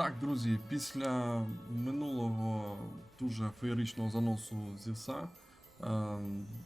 Так, друзі, після минулого дуже феєричного заносу зівса е,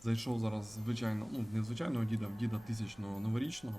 зайшов зараз звичайно, ну не звичайного діда, діда тисячного новорічного.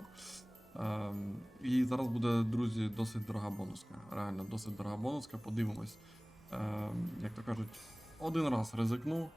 Е, і зараз буде, друзі, досить дорога бонуска. Реально, досить дорога бонуска. Подивимось. Е, як то кажуть, один раз ризикну.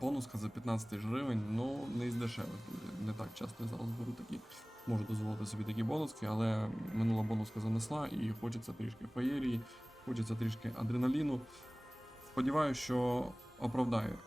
Бонуска за 15 гривень, ну не із дешевих, друзі. Не так часто я зараз беру такі можу дозволити собі такі бонуски, але минула бонуска занесла і хочеться трішки феєрії, хочеться трішки адреналіну. Сподіваюся, що оправдаю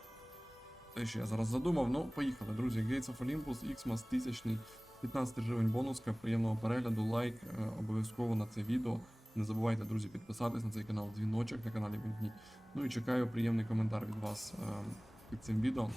те, що я зараз задумав. Ну, поїхали, друзі. Gates of Olympus, Xmas 1000, 15 гривень бонуска, приємного перегляду, лайк е, обов'язково на це відео. Не забувайте, друзі, підписатись на цей канал, дзвіночок на каналі вімкніть. Ну і чекаю приємний коментар від вас е, під цим відео.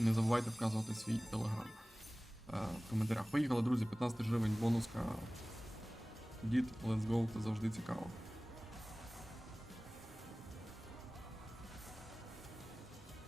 Не забувайте вказувати свій телеграм в коментарях. Поїхали, друзі, 15 гривень бонуска. Дід, let's go, це завжди цікаво.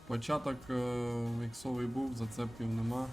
Початок е, іксовий був, зацепків нема.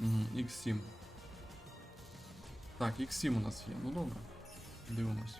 Угу, X7. Так, X7 у нас є. Ну добре. Дивимось.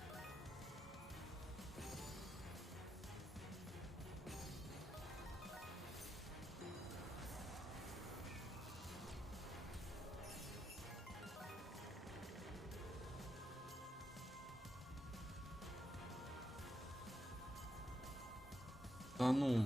Та ну.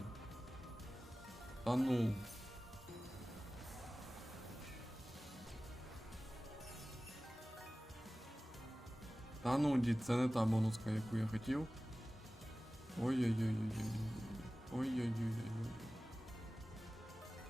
Та ну. Та ну, дід, це не та бонуска, яку я хотів. Ой-ой-ой-ой-ой. Ой-ой-ой-ой.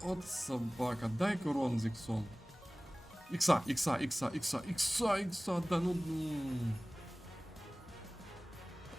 От собака, дай корон з іксом. Ікса, ікса, ікса, ікса, ікса, ікса, да ну.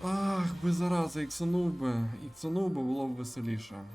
М. Ах, би зараза, іксанув би. Іксанув би було б веселіше.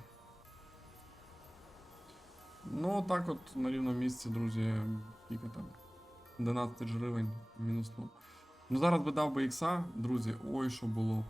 Ну, так от на рівному місці, друзі, скільки там. 11 тисяч гривень мінуснув. Ну зараз би дав би ікса, друзі, ой, що було.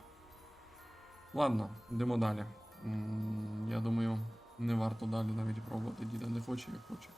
Ладно, йдемо далі. М, Я думаю, не варто далі навіть пробувати. Діда не хоче, як хоче.